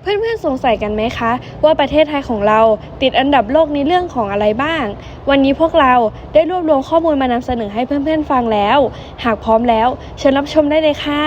เพื่อนๆสงสัยกันไหมคะ ว่าประเทศไทยของเราติดอันดับโลกในเรื่องของอะไรบ้าง วันนี้พวกเราได้รวบรวมข้อมูลมานำเสนอให้เพื่อนๆฟังแล้ว หากพร้อมแล้ว เชิญรับชมได้เลยค่ะ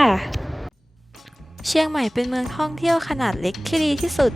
เชียงใหม่เป็นเมืองท่องเที่ยวขนาดเล็กที่ดีที่สุด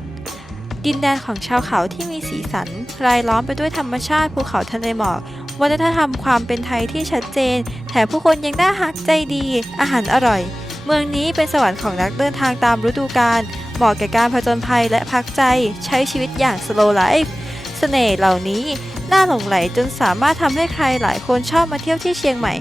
ดินแดนของชาวเขาที่มีสีสัน รายล้อมไปด้วยธรรมชาติภูเขาทะเลหมอกวัฒนธรรมความเป็นไทยที่ชัดเจน แถมผู้คนยังน่าฮักใจดี อาหารอร่อย เมืองนี้เป็นสวรรค์ของนักเดินทางตามฤดูกาล เหมาะแก่การผจญภัยและพักใจใช้ชีวิตอย่าง slow life เสน่ห์เหล่านี้น่าหลงไหลจนสามารถทำให้ใครหลายคนชอบมาเที่ยวที่เชียงใหม่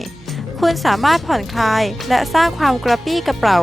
คุณสามารถผ่อนคลายและสร้างความกระปี้กระเป๋า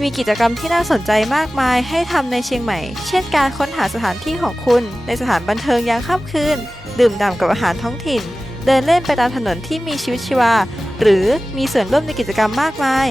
มีกิจกรรมที่น่าสนใจมากมายให้ทำในเชียงใหม่ เช่นการค้นหาสถานที่ของคุณในสถานบันเทิงยามค่ำคืน ดื่มด่ำกับอาหารท้องถิ่น เดินเล่นไปตามถนนที่มีชีวิตชีวา หรือมีส่วนร่วมในกิจกรรมมากมาย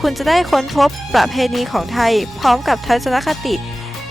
คุณจะได้ค้นพบประเพณีของไทย พร้อมกับทัศนคติ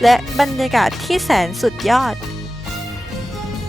และบรรยากาศที่แสนสุดยอด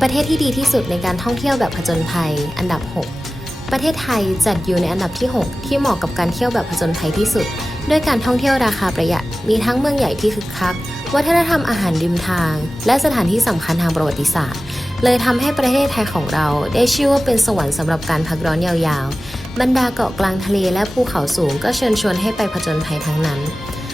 ประเทศที่ดีที่สุดในการท่องเที่ยวแบบผจญภัย อันดับ 6 ประเทศไทยจัดอยู่ในอันดับที่ 6 ที่เหมาะกับการเที่ยวแบบผจญภัยที่สุด ด้วยการท่องเที่ยวราคาประหยัด มีทั้งเมืองใหญ่ที่คึกคัก วัฒนธรรมอาหารริมทาง และสถานที่สำคัญทางประวัติศาสตร์ เลยทำให้ประเทศไทยของเราได้ชื่อว่าเป็นสวรรค์สำหรับการพักร้อนยาวๆ บรรดาเกาะกลางทะเลและภูเขาสูงก็เชิญชวนให้ไปผจญภัยทั้งนั้น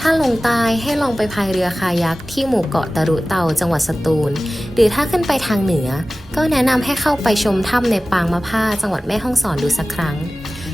ถ้าลงใต้ให้ลองไปพายเรือคายักที่หมู่เกาะตะรุเตาจังหวัดสตูล หรือถ้าขึ้นไปทางเหนือ ก็แนะนำให้เข้าไปชมถ้ำในปางมะผ้าจังหวัดแม่ฮ่องสอนดูสักครั้ง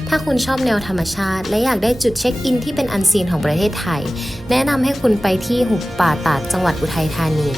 ถ้าคุณชอบแนวธรรมชาติ และอยากได้จุดเช็คอินที่เป็นอันซีนของประเทศไทย แนะนำให้คุณไปที่หุบป่าตาดจังหวัดอุทัยธานี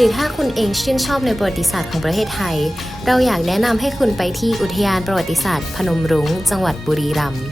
หรือถ้าคุณเองชื่นชอบในประวัติศาสตร์ของประเทศไทย เราอยากแนะนำให้คุณไปที่อุทยานประวัติศาสตร์ พนมรุ้ง จังหวัดบุรีรัมย์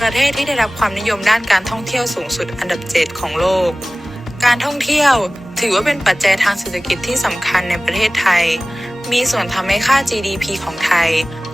ประเทศที่ได้รับความนิยมด้านการท่องเที่ยวสูงสุดอันดับ 7 ของโลก การท่องเที่ยวถือว่าเป็นปัจจัยทางเศรษฐกิจที่สำคัญในประเทศไทย มีส่วนทำให้ค่า GDP ของไทย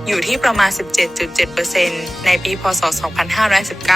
อยู่ที่ประมาณ 17.7%ในปี พศ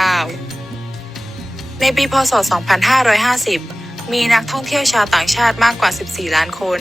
2519 ในปี พศ 2550 มีนักท่องเที่ยวชาวต่างชาติมากกว่า 14 ล้านคน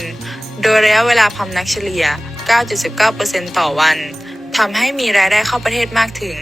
โดยระยะเวลาพำนักเฉลี่ย 9.19%ต่อวัน ทำให้มีรายได้เข้าประเทศมากถึง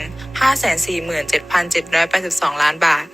547,782 ล้านบาท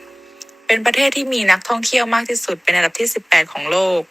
เป็นประเทศที่มีนักท่องเที่ยวมากที่สุดเป็นอันดับที่ 18 ของโลก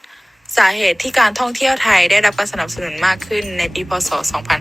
สาเหตุที่การท่องเที่ยวไทยได้รับการสนับสนุนมากขึ้นในปี พศ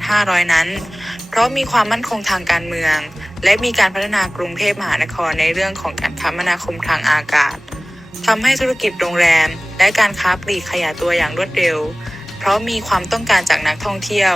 2500 นั้น เพราะมีความมั่นคงทางการเมือง และมีการพัฒนากรุงเทพมหานครในเรื่องของการคมนาคมทางอากาศ ทำให้ธุรกิจโรงแรม และการค้าปลีกขยายตัวอย่างรวดเร็ว เพราะมีความต้องการจากนักท่องเที่ยว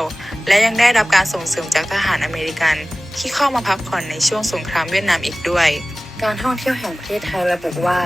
และยังได้รับการส่งเสริมจากทหารอเมริกัน ที่เข้ามาพักผ่อนในช่วงสงครามเวียดนามอีกด้วย การท่องเที่ยวแห่งประเทศไทยระบุว่า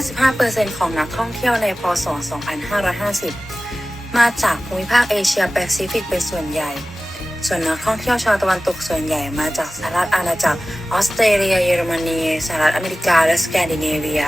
55%ของนักท่องเที่ยวในพศ 2550 มาจากภูมิภาคเอเชียแปซิฟิกเป็นส่วนใหญ่ ส่วนนักท่องเที่ยวชาวตะวันตกส่วนใหญ่มาจากสหรัฐอาณาจักรออสเตรเลียเยอรมนีสหรัฐอเมริกาและสแกนดิเนเวีย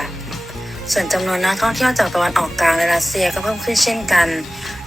ส่วนจำนวนนักท่องเที่ยวจากตะวันออกกลางและรัสเซียก็เพิ่มขึ้นเช่นกัน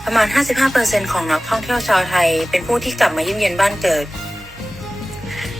ประมาณ 55%ของนักท่องเที่ยวชาวไทย เป็นผู้ที่กลับมาเยี่ยมเยียนบ้านเกิด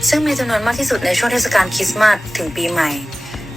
ซึ่งมีจำนวนมากที่สุดในช่วงเทศกาลคริสต์มาสถึงปีใหม่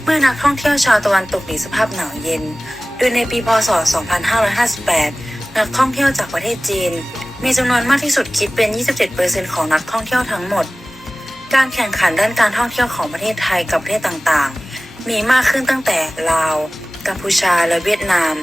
เมื่อนักท่องเที่ยวชาวตะวันตกหนีสภาพหนาวเย็น โดยในปีพศ 2558 นักท่องเที่ยวจากประเทศจีน มีจำนวนมากที่สุดคิดเป็น 27%ของนักท่องเที่ยวทั้งหมด การแข่งขันด้านการท่องเที่ยวของประเทศไทยกับประเทศต่างๆ มีมากขึ้นตั้งแต่ลาว กัมพูชาและเวียดนาม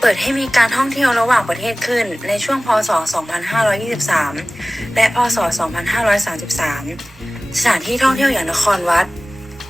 เปิดให้มีการท่องเที่ยวระหว่างประเทศขึ้นในช่วงพศ 2523 และพศ 2533 สถานที่ท่องเที่ยวอย่างนครวัด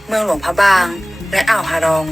เมืองหลวงพระบาง และอ่าวฮารอง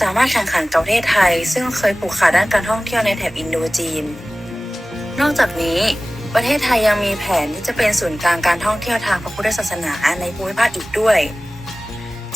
สามารถแข่งขันกับประเทศไทย ซึ่งเคยผูกขาดด้านการท่องเที่ยวในแถบอินโดจีน นอกจากนี้ประเทศไทยยังมีแผนที่จะเป็นศูนย์กลางการท่องเที่ยวทางพระพุทธศาสนาในภูมิภาคอีกด้วย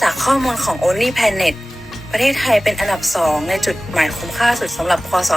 จากข้อมูลของ Only Planet ประเทศไทยเป็นอันดับ 2 ในจุดหมายคุ้มค่าสุดสำหรับพศ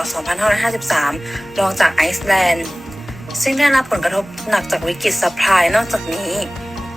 2553 รองจากไอซ์แลนด์ ซึ่งได้รับผลกระทบหนักจากวิกฤตซัพพลายนอกจากนี้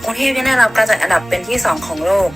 กรุงเทพยังได้รับการจัดอันดับเป็นที่ 2 ของโลก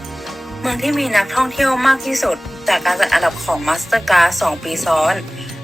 เมืองที่มีนักท่องเที่ยวมากที่สุด จากการจัดอันดับของ Mastercard 2 ปีซ้อน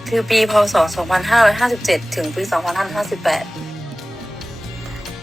คือปี พศ 2557 ถึงปี 2558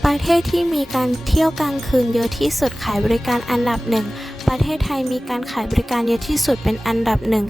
ประเทศที่มีการเที่ยวกลางคืนเยอะที่สุดขายบริการอันดับหนึ่ง ประเทศไทยมีการขายบริการเยอะที่สุดเป็นอันดับหนึ่ง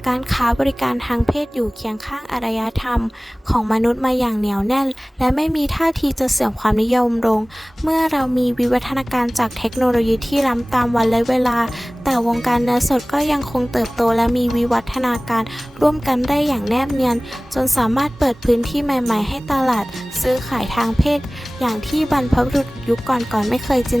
การค้าบริการทางเพศอยู่เคียงข้างอารยธรรม ของมนุษย์มาอย่างเหนียวแน่น และไม่มีท่าทีจะเสื่อมความนิยมลง เมื่อเรามีวิวัฒนาการจากเทคโนโลยีที่ล้ำตามวันและเวลา แต่วงการเนื้อสดก็ยังคงเติบโตและมีวิวัฒนาการร่วมกันได้อย่างแนบเนียน จนสามารถเปิดพื้นที่ใหม่ ๆ ให้ตลาด ซื้อขายทางเพศ อย่างที่บรรพบุรุษยุคก่อนๆไม่เคยจิน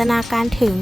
ตนาการถึง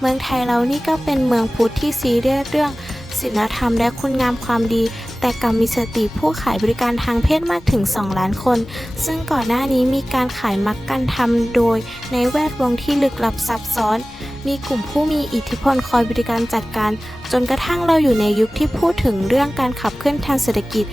เมืองไทยเรานี่ก็เป็นเมืองพุทธที่ซีเรียสเรื่องศีลธรรมและคุณงามความดี แต่กลับมีสติผู้ขายบริการทางเพศมากถึง 2 ล้านคน ซึ่งก่อนหน้านี้มีการขายมักกันทำโดยในแวดวงที่ลึกลับซับซ้อน มีกลุ่มผู้มีอิทธิพลคอยบริการจัดการ จนกระทั่งเราอยู่ในยุคที่พูดถึงเรื่องการขับเคลื่อนทางเศรษฐกิจ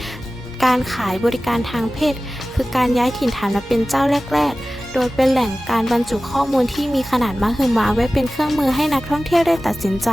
การขายบริการทางเพศ คือการย้ายถิ่นฐานมาเป็นเจ้าแรก ๆ โดยเป็นแหล่งการบรรจุข้อมูลที่มีขนาดมหึมาไว้เป็นเครื่องมือให้นักท่องเที่ยวได้ตัดสินใจ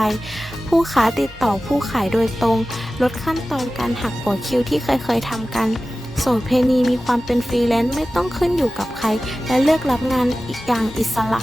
ผู้ค้าติดต่อผู้ขายโดยตรง ลดขั้นตอนการหักหัวคิวที่เคยๆทำกันโสเพณีมีความเป็นฟรีแลนซ์ไม่ต้องขึ้นอยู่กับใคร และเลือกรับงานอีกอย่างอิสระ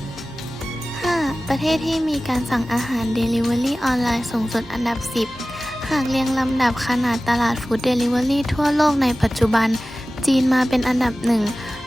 5. ประเทศที่มีการสั่งอาหาร Delivery ออนไลน์สูงสุดอันดับ 10 หากเรียงลำดับขนาดตลาดฟู้ดเดลิเวอรี่ทั่วโลกในปัจจุบัน จีนมาเป็นอันดับหนึ่ง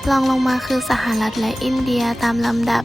รองลงมาคือสหรัฐและอินเดียตามลำดับ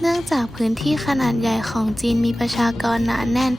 เนื่องจากพื้นที่ขนาดใหญ่ของจีนมีประชากรหนาแน่น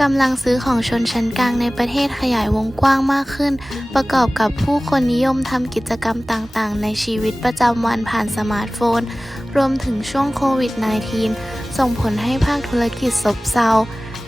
กำลังซื้อของชนชั้นกลางในประเทศขยายวงกว้างมากขึ้น ประกอบกับผู้คนนิยมทำกิจกรรมต่างๆ ในชีวิตประจำวันผ่านสมาร์ทโฟน รวมถึงช่วงโควิด -19 ส่งผลให้ภาคธุรกิจซบเซา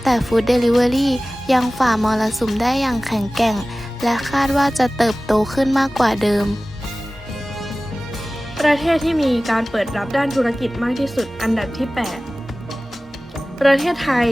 แต่ฟู้ดเดลิเวอรี่ยังฝ่ามรสุมได้อย่างแข็งแกร่ง และคาดว่าจะเติบโตขึ้นมากกว่าเดิม ประเทศที่มีการเปิดรับด้านธุรกิจมากที่สุดอันดับที่ 8 ประเทศไทย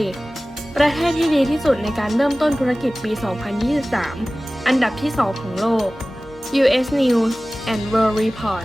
ประเทศที่ดีที่สุดในการเริ่มต้นธุรกิจปี 2023 อันดับที่ 2 ของโลก US News and World Report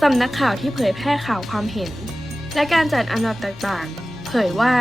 สำนักข่าวที่เผยแพร่ข่าวความเห็น และการจัดอันดับต่างๆ เผยว่า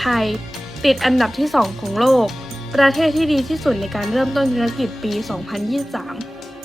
ไทย ติดอันดับที่ 2 ของโลก ประเทศที่ดีที่สุดในการเริ่มต้นธุรกิจปี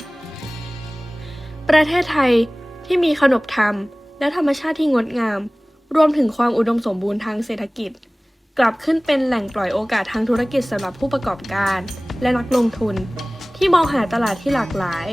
2023 ประเทศไทยที่มีขนบธรรม และธรรมชาติที่งดงาม รวมถึงความอุดมสมบูรณ์ทางเศรษฐกิจ กลับขึ้นเป็นแหล่งปล่อยโอกาสทางธุรกิจสำหรับผู้ประกอบการ และนักลงทุน ที่มองหาตลาดที่หลากหลาย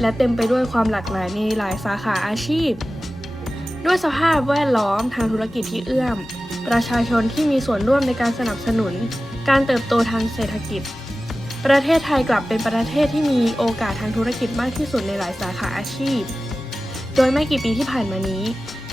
และเต็มไปด้วยความหลากหลายในหลายสาขาอาชีพ ด้วยสภาพแวดล้อมทางธุรกิจที่เอื้อม ประชาชนที่มีส่วนร่วมในการสนับสนุน การเติบโตทางเศรษฐกิจ ประเทศไทยกลับเป็นประเทศที่มีโอกาสทางธุรกิจมากที่สุดในหลายสาขาอาชีพ โดยไม่กี่ปีที่ผ่านมานี้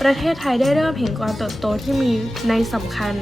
ประเทศไทยได้เริ่มเห็นความเติบโตที่มีในสำคัญ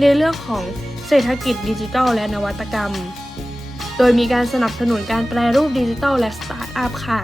ในเรื่องของเศรษฐกิจดิจิทัลและนวัตกรรม โดยมีการสนับสนุนการแปรรูปดิจิทัลและสตาร์ทอัพค่ะ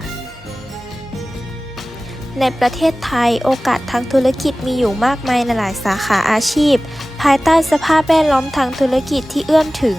ในประเทศไทยโอกาสทางธุรกิจมีอยู่มากมายในหลายสาขาอาชีพ ภายใต้สภาพแวดล้อมทางธุรกิจที่เอื้อมถึง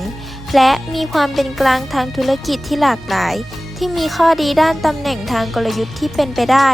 และมีความเป็นกลางทางธุรกิจที่หลากหลาย ที่มีข้อดีด้านตำแหน่งทางกลยุทธ์ที่เป็นไปได้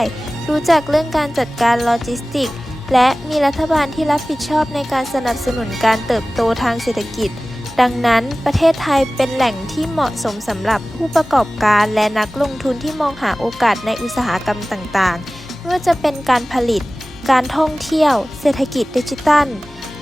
รู้จักเรื่องการจัดการโลจิสติก และมีรัฐบาลที่รับผิดชอบในการสนับสนุนการเติบโตทางเศรษฐกิจ ดังนั้นประเทศไทยเป็นแหล่งที่เหมาะสมสำหรับผู้ประกอบการและนักลงทุนที่มองหาโอกาสในอุตสาหกรรมต่างๆ ไม่ว่าจะเป็นการผลิต การท่องเที่ยว เศรษฐกิจดิจิทัล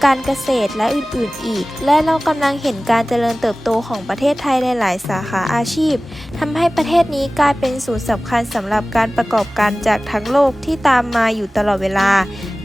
การเกษตรและอื่นๆ อีก และเรากำลังเห็นการเจริญเติบโตของประเทศไทยในหลายสาขาอาชีพทำให้ประเทศนี้กลายเป็นศูนย์สำคัญสำหรับการประกอบการจากทั้งโลกที่ตามมาอยู่ตลอดเวลา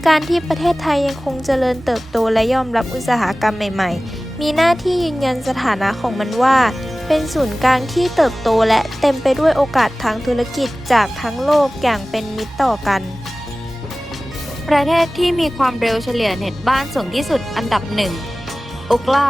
การที่ประเทศไทยยังคงเจริญเติบโตและยอมรับอุตสาหกรรมใหม่ ๆ มีหน้าที่ยืนยันสถานะของมันว่า เป็นศูนย์กลางที่เติบโตและเต็มไปด้วยโอกาสทางธุรกิจจากทั้งโลกอย่างเป็นมิตรต่อกัน ประเทศที่มีความเร็วเฉลี่ยเน็ตบ้านสูงที่สุดอันดับหนึ่งอุกลา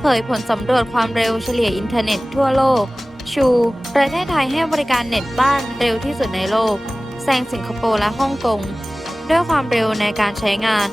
เผยผลสำรวจความเร็วเฉลี่ยอินเทอร์เน็ตทั่วโลก ชูประเทศไทยให้บริการเน็ตบ้านเร็วที่สุดในโลก แซงสิงคโปร์และฮ่องกง ด้วยความเร็วในการใช้งาน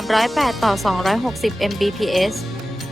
308 ต่อ 260 Mbps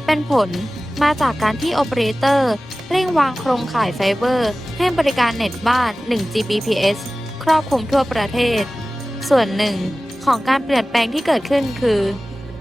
เป็นผล มาจากการที่โอเปอเรเตอร์เร่งวางโครงข่ายไฟเบอร์ ให้บริการเน็ตบ้าน 1 Gbps ครอบคลุมทั่วประเทศ ส่วนหนึ่งของการเปลี่ยนแปลงที่เกิดขึ้นคือ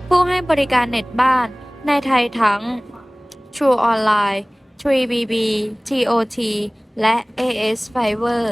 ผู้ให้บริการเน็ตบ้านในไทยทั้ง True Online 3BB TOT และ AS Fiber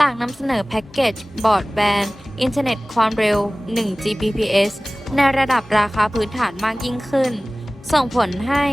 ต่างนำเสนอแพ็กเกจบอร์ดแบนด์อินเทอร์เน็ตความเร็ว 1 Gbps ในระดับราคาพื้นฐานมากยิ่งขึ้น ส่งผลให้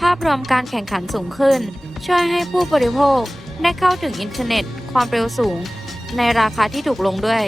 ภาพรวมการแข่งขันสูงขึ้น ช่วยให้ผู้บริโภคได้เข้าถึงอินเทอร์เน็ต ความเร็วสูง ในราคาที่ถูกลงด้วย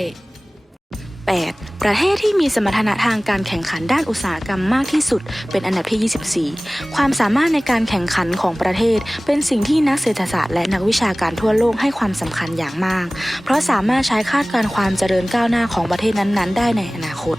8. ประเทศที่มีสมรรถนะทางการแข่งขันด้านอุตสาหกรรมมากที่สุด เป็นอันดับที่ 24 ความสามารถในการแข่งขันของประเทศ เป็นสิ่งที่นักเศรษฐศาสตร์และนักวิชาการทั่วโลกให้ความสำคัญอย่างมาก เพราะสามารถใช้คาดการณ์ความเจริญก้าวหน้าของประเทศนั้นๆ ได้ในอนาคต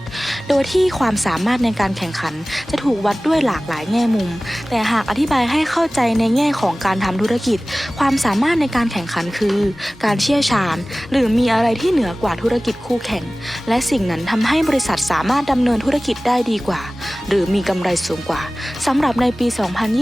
โดยที่ความสามารถในการแข่งขันจะถูกวัดด้วยหลากหลายแง่มุม แต่หากอธิบายให้เข้าใจในแง่ของการทำธุรกิจ ความสามารถในการแข่งขันคือ การเชี่ยวชาญ หรือมีอะไรที่เหนือกว่าธุรกิจคู่แข่ง และสิ่งนั้นทำให้บริษัทสามารถดำเนินธุรกิจได้ดีกว่า หรือมีกำไรสูงกว่าสำหรับในปี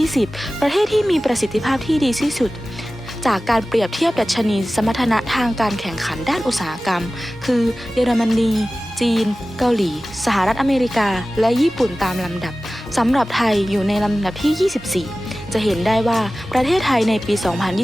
2020 ประเทศที่มีประสิทธิภาพที่ดีที่สุด จากการเปรียบเทียบดัชนีสมรรถนะทางการแข่งขันด้านอุตสาหกรรม คือเยอรมนีจีน เกาหลี สหรัฐอเมริกา และญี่ปุ่นตามลำดับสำหรับไทยอยู่ในลำดับที่ 24 จะเห็นได้ว่าประเทศไทยในปี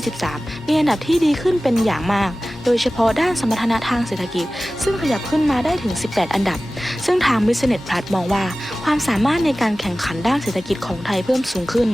2023 มีอันดับที่ดีขึ้นเป็นอย่างมาก โดยเฉพาะด้านสมรรถนะทางเศรษฐกิจ ซึ่งขยับขึ้นมาได้ถึง 18 อันดับ ซึ่งทาง Business Plus มองว่า ความสามารถในการแข่งขันด้านเศรษฐกิจของไทยเพิ่มสูงขึ้น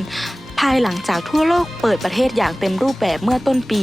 ภายหลังจากทั่วโลกเปิดประเทศอย่างเต็มรูปแบบเมื่อต้นปี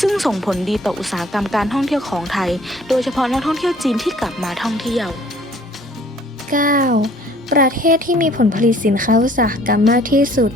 ซึ่งส่งผลดีต่ออุตสาหกรรมการท่องเที่ยวของไทย โดยเฉพาะนักท่องเที่ยวจีนที่กลับมาท่องเที่ยว 9. ประเทศที่มีผลผลิตสินค้าอุตสาหกรรมมากที่สุด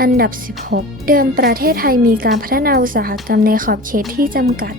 อันดับ 16 เดิมประเทศไทยมีการพัฒนาอุตสาหกรรมในขอบเขตที่จำกัด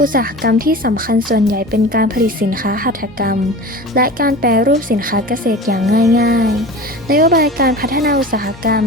อุตสาหกรรมที่สำคัญส่วนใหญ่เป็นการผลิตสินค้าหัตถกรรม และการแปรรูปสินค้าเกษตรอย่างง่ายๆนโยบายการพัฒนาอุตสาหกรรม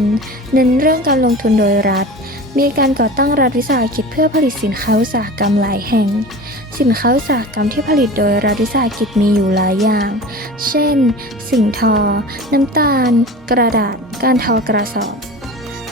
เน้นเรื่องการลงทุนโดยรัฐ มีการก่อตั้งรัฐวิสาหกิจเพื่อผลิตสินค้าอุตสาหกรรมหลายแห่ง สินค้าอุตสาหกรรมที่ผลิตโดยรัฐวิสาหกิจมีอยู่หลายอย่าง เช่น สิ่งทอ น้ำตาล กระดาษ การทอกระสอบ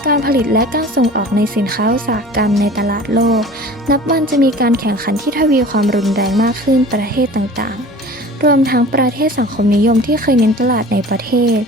การผลิตและการส่งออกในสินค้าอุตสาหกรรมในตลาดโลก นับวันจะมีการแข่งขันที่ทวีความรุนแรงมากขึ้นประเทศต่างๆ รวมทั้งประเทศสังคมนิยมที่เคยเน้นตลาดในประเทศ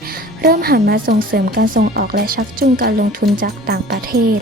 เริ่มหันมาส่งเสริมการส่งออกและชักจูงการลงทุนจากต่างประเทศ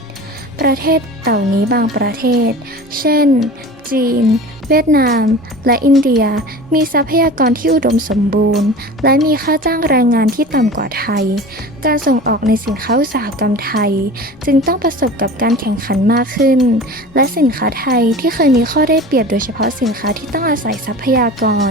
ประเทศเหล่านี้บางประเทศ เช่น จีน เวียดนาม และอินเดียมีทรัพยากรที่อุดมสมบูรณ์ และมีค่าจ้างแรงงานที่ต่ำกว่าไทย การส่งออกในสินค้าอุตสาหกรรมไทย จึงต้องประสบกับการแข่งขันมากขึ้น และสินค้าไทยที่เคยมีข้อได้เปรียบโดยเฉพาะสินค้าที่ต้องอาศัยทรัพยากร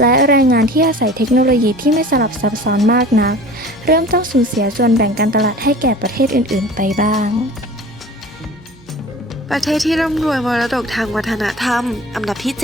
และแรงงานที่อาศัยเทคโนโลยีที่ไม่สลับซับซ้อนมากนัก เริ่มต้องสูญเสียส่วนแบ่งการตลาดให้แก่ประเทศอื่น ๆ ไปบ้าง ประเทศที่ร่ำรวยมรดกทางวัฒนธรรม อันดับที่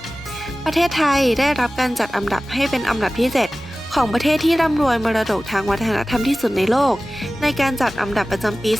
7 ประเทศไทยได้รับการจัดอันดับให้เป็นอันดับที่ 7 ของประเทศที่ร่ำรวยมรดกทางวัฒนธรรมที่สุดในโลก ในการจัดอันดับประจำปี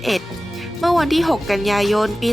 2021 เมื่อวันที่ 6 กันยายน ปี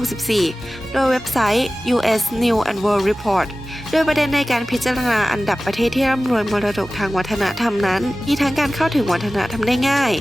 2564 โดยเว็บไซต์ US News and World Report โดยประเด็นในการพิจารณาอันดับประเทศที่ร่ำรวยมรดกทางวัฒนธรรมนั้นมีทั้งการเข้าถึงวัฒนธรรมได้ง่าย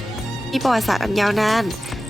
มีประวัติศาสตร์อันยาวนาน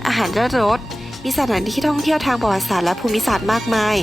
อาหารเลิศรส มีสถานที่ท่องเที่ยวทางประวัติศาสตร์และภูมิศาสตร์มากมาย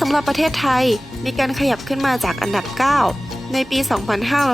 สำหรับประเทศไทยมีการขยับขึ้นมาจากอันดับ 9 ในปี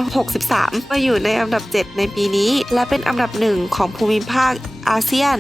2563 มาอยู่ในอันดับ 7 ในปีนี้ และเป็นอันดับหนึ่งของภูมิภาคอาเซียน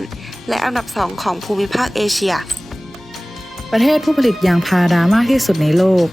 และอันดับ 2 ของภูมิภาคเอเชีย ประเทศผู้ผลิตยางพารามากที่สุดในโลก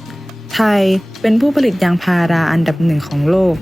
ไทยเป็นผู้ผลิตยางพาราอันดับหนึ่งของโลก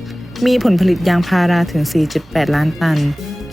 มีผลผลิตยางพาราถึง 4.8 ล้านตัน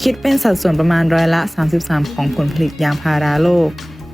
คิดเป็นสัดส่วนประมาณร้อยละ 33 ของผลผลิตยางพาราโลก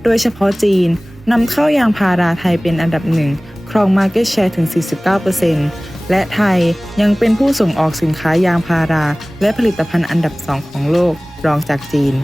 โดยเฉพาะจีนนำเข้ายางพาราไทยเป็นอันดับหนึ่งครอง Market Share ถึง 49%และไทยยังเป็นผู้ส่งออกสินค้ายางพารา และผลิตภัณฑ์อันดับสองของโลก รองจากจีน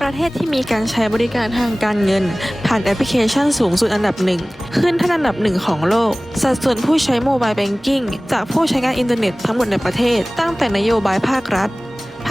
ประเทศที่มีการใช้บริการทางการเงิน ผ่านแอปพลิเคชันสูงสุดอันดับหนึ่ง ขึ้นท่านอันดับหนึ่งของโลก สัดส่วนผู้ใช้โมบายแบงกิ้งจากผู้ใช้งานอินเทอร์เน็ตทั้งหมดในประเทศ ตั้งแต่นโยบายภาครัฐ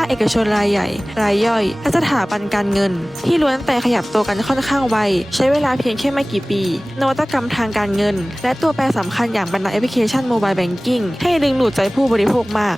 าคเอกชนรายใหญ่ รายย่อย และสถาบันการเงิน ที่ล้วนแต่ขยับตัวกันค่อนข้างไว ใช้เวลาเพียงแค่ไม่กี่ปี นวัตกรรมทางการเงิน และตัวแปรสำคัญอย่างบรรดาแอปพลิเคชันโมบายแบงกิ้งให้ดึงดูดใจผู้บริโภคมาก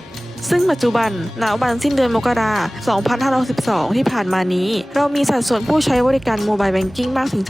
ซึ่งปัจจุบันณวันสิ้นเดือนมกราคม 2562 ที่ผ่านมานี้ เรามีสัดส่วนผู้ใช้บริการโมบายแบงกิ้งมากถึง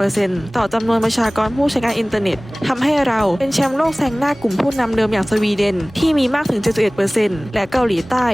74%ต่อจำนวนประชากรผู้ใช้งานอินเทอร์เน็ตทำให้เราเป็นแชมป์โลกแซงหน้ากลุ่มผู้นำเดิมอย่างสวีเดน ที่มีมากถึง 71%และเกาหลีใต้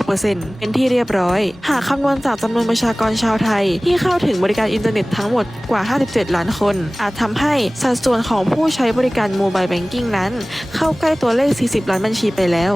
66%เป็นที่เรียบร้อย หากคำนวณจากจำนวนประชากรชาวไทย ที่เข้าถึงบริการอินเทอร์เน็ตทั้งหมดกว่า 57 ล้านคน อาจทำให้สัดส่วนของผู้ใช้บริการโมบายแบงกิ้งนั้น เข้าใกล้ตัวเลข 40 ล้านบัญชีไปแล้ว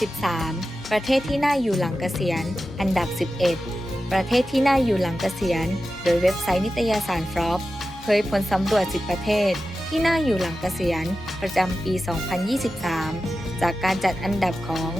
13. ประเทศที่น่าอยู่หลังเกษียณ อันดับ 11 ประเทศที่น่าอยู่หลังเกษียณ โดยเว็บไซต์นิตยสารฟรอปเผยผลสำรวจ 10 ประเทศที่น่าอยู่หลังเกษียณ ประจำปี 2023 จากการจัดอันดับของ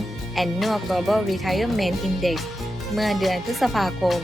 Annual Global Retirement Index เมื่อเดือนพฤษภาคม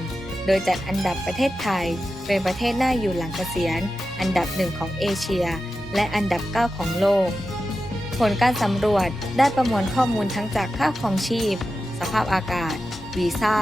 โดยจัดอันดับประเทศไทย เป็นประเทศน่าอยู่หลังเกษียณ อันดับหนึ่งของเอเชีย และอันดับ 9 ของโลก ผลการสำรวจได้ประมวลข้อมูลทั้งจากค่าครองชีพ สภาพอากาศ วีซ่า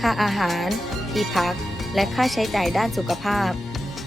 ค่าอาหาร ที่พัก และค่าใช้จ่ายด้านสุขภาพ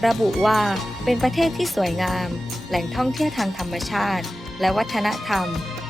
ระบุว่าเป็นประเทศที่สวยงาม แหล่งท่องเที่ยวทางธรรมชาติ และวัฒนธรรม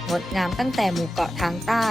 งดงามตั้งแต่หมู่เกาะทางใต้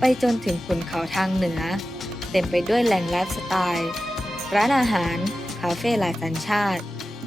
ไปจนถึงขุนเขาทางเหนือ เต็มไปด้วยแหล่งไลฟ์สไตล์ ร้านอาหาร คาเฟ่หลายสัญชาติ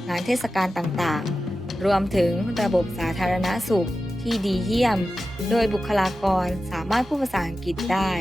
งานเทศกาลต่างๆ รวมถึงระบบสาธารณสุข ที่ดีเยี่ยม โดยบุคลากรสามารถพูดภาษาอังกฤษได้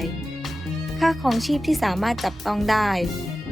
ค่าของชีพที่สามารถจับต้องได้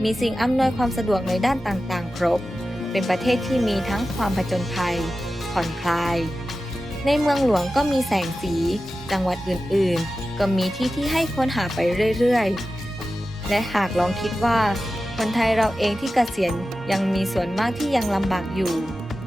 มีสิ่งอำนวยความสะดวกในด้านต่างๆ ครบ เป็นประเทศที่มีทั้งความผจญภัย ผ่อนคลาย ในเมืองหลวงก็มีแสงสี จังหวัดอื่นๆ ก็มีที่ที่ให้ค้นหาไปเรื่อยๆ และหากลองคิดว่า คนไทยเราเองที่เกษียณยังมีส่วนมากที่ยังลำบากอยู่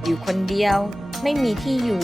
อยู่คนเดียว ไม่มีที่อยู่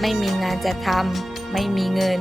ไม่มีงานจะทำไม่มีเงิน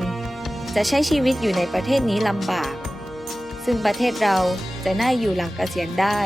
จะใช้ชีวิตอยู่ในประเทศนี้ลำบาก ซึ่งประเทศเราจะน่าอยู่หลังเกษียณได้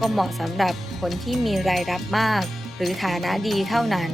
ก็เหมาะสำหรับคนที่มีรายรับมาก หรือฐานะดีเท่านั้น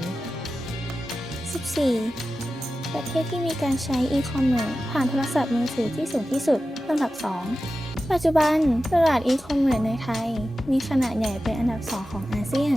14. ประเทศที่มีการใช้อีคอมเมิร์ซผ่านโทรศัพท์มือถือที่สูงที่สุดลำดับ 2 ปัจจุบันตลาดอีคอมเมิร์ซในไทย มีขนาดใหญ่เป็นอันดับ 2 ของอาเซียน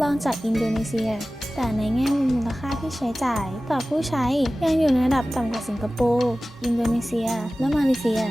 รองจากอินโดนีเซีย แต่ในแง่มุมมูลค่าที่ใช้จ่าย ต่อผู้ใช้ยังอยู่ในระดับต่ำกว่าสิงคโปร์ อินโดนีเซีย และมาเลเซีย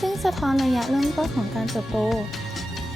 ซึ่งสะท้อนระยะเริ่มต้นของการเติบโต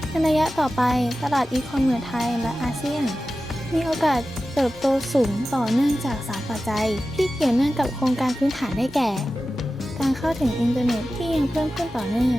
ในระยะต่อไปตลาดอีคอมเมิร์ซไทยและอาเซียน มีโอกาสเติบโตสูงต่อเนื่องจากสามปัจจัย ที่เกี่ยวเนื่องกับโครงการพื้นฐานได้แก่ การเข้าถึงอินเทอร์เน็ตที่ยังเพิ่มขึ้นต่อเนื่อง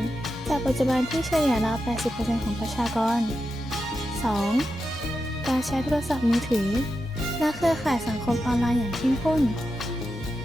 จากปัจจุบันที่เฉลี่ยราว 80%ของประชากร 2. การใช้โทรศัพท์มือถือ และเครือข่ายสังคมออนไลน์อย่างเข้มข้น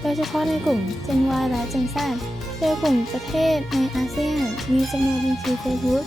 โดยเฉพาะในกลุ่ม Gen Y และ Gen Z โดยกลุ่มประเทศในอาเซียน มีจำนวนบัญชี Facebook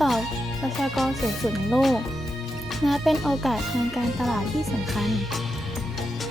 ต่อประชากรสูงสุดในโลกและเป็นโอกาสทางการตลาดที่สำคัญ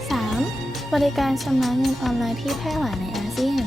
3. บริการชำระเงินออนไลน์ที่แพร่หลายในอาเซียน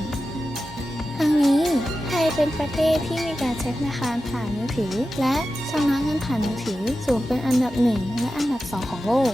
ทั้งนี้ไทยเป็นประเทศที่มีการใช้ธนาคารผ่านมือถือ และชำระเงินผ่านมือถือสูงเป็นอันดับหนึ่งและอันดับสองของโลก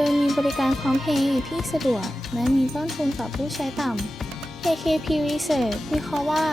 โดยมีบริการพร้อมเพย์ที่สะดวก และมีต้นทุนต่อผู้ใช้ต่ำ KKP Research วิเคราะห์ว่า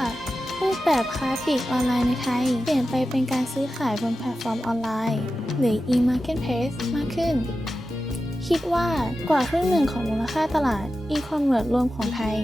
รูปแบบค้าปลีกออนไลน์ในไทย เปลี่ยนไปเป็นการซื้อขายบนแพลตฟอร์มออนไลน์ หรือ e-marketplace มากขึ้น คิดว่ากว่าครึ่งหนึ่งของมูลค่าตลาด e-commerce รวมของไทย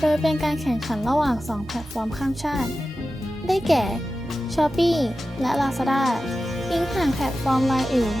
โดยเป็นการแข่งขันระหว่าง 2 แพลตฟอร์มข้ามชาติ ได้แก่ Shopee และ Lazada ทิ้งห่างแพลตฟอร์มรายอื่น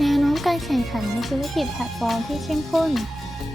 แนวโน้มการแข่งขันในธุรกิจแพลตฟอร์มที่เข้มข้น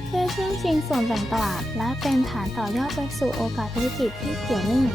เพื่อช่วงชิงส่วนแบ่งตลาด และเป็นฐานต่อยอดไปสู่โอกาสธุรกิจที่เกี่ยวเนื่อง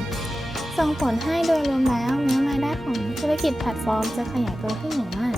ส่งผลให้โดยรวมแล้วแม้รายได้ของธุรกิจแพลตฟอร์มจะขยายตัวขึ้นอย่างมาก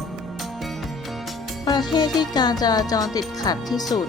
ประเทศที่การจราจรติดขัดที่สุด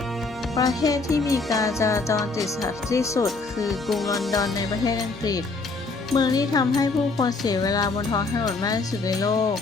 ประเทศที่มีการจราจรติดขัดที่สุด คือกรุงลอนดอนในประเทศอังกฤษ เมืองที่ทำให้ผู้คนเสียเวลาบนท้องถนนมากที่สุดในโลก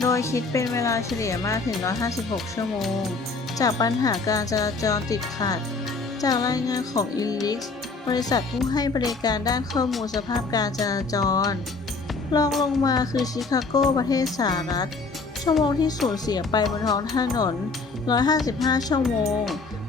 โดยคิดเป็นเวลาเฉลี่ยมากถึง 156 ชั่วโมง จากปัญหาการจราจรติดขัด จากรายงานของ i l l i x บริษัทผู้ให้บริการด้านข้อมูลสภาพการจราจรรองลงมาคือชิคาโกประเทศสหรัฐ ชั่วโมงที่สูญเสียไปบนท้องถนน 155 ชั่วโมง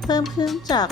เพิ่มขึ้นจาก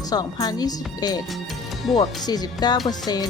2021 บวก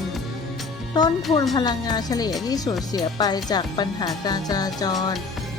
49%ต้นทุนพลังงานเฉลี่ยที่สูญเสียไปจากปัญหาการจราจร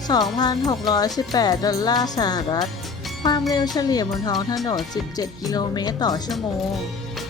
2,618 ดอลลาร์สหรัฐ ความเร็วเฉลี่ยบนท้องถนน 17 กิโลเมตรต่อชั่วโมง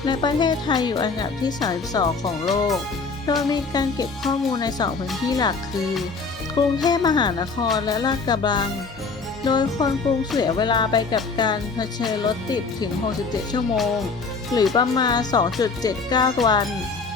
และประเทศไทยอยู่อันดับที่ 32 ของโลก โดยมีการเก็บข้อมูลใน 2 พื้นที่หลักคือ กรุงเทพมหานครและลาดกระบัง โดยคนกรุงเสียเวลาไปกับการเผชิญรถติดถึง 67 ชั่วโมง หรือประมาณ 2.79 วัน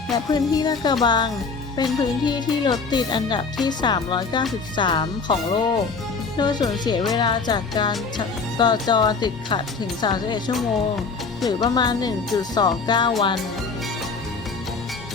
และพื้นที่ลาดกระบัง เป็นพื้นที่ที่รถติดอันดับที่ 393 ของโลก โดยสูญเสียเวลาจากการจราจรติดขัดถึง 31 ชั่วโมง หรือประมาณ 1.29 วัน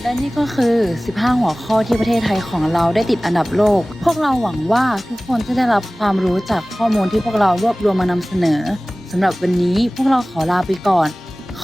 และนี่ก็คือ 15 หัวข้อที่ประเทศไทยของเราได้ติดอันดับโลก พวกเราหวังว่าทุกคนจะได้รับความรู้จากข้อมูลที่พวกเรารวบรวมมานำเสนอสำหรับวันนี้พวกเราขอลาไปก่อน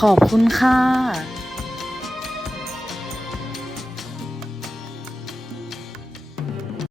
ขอบคุณค่ะ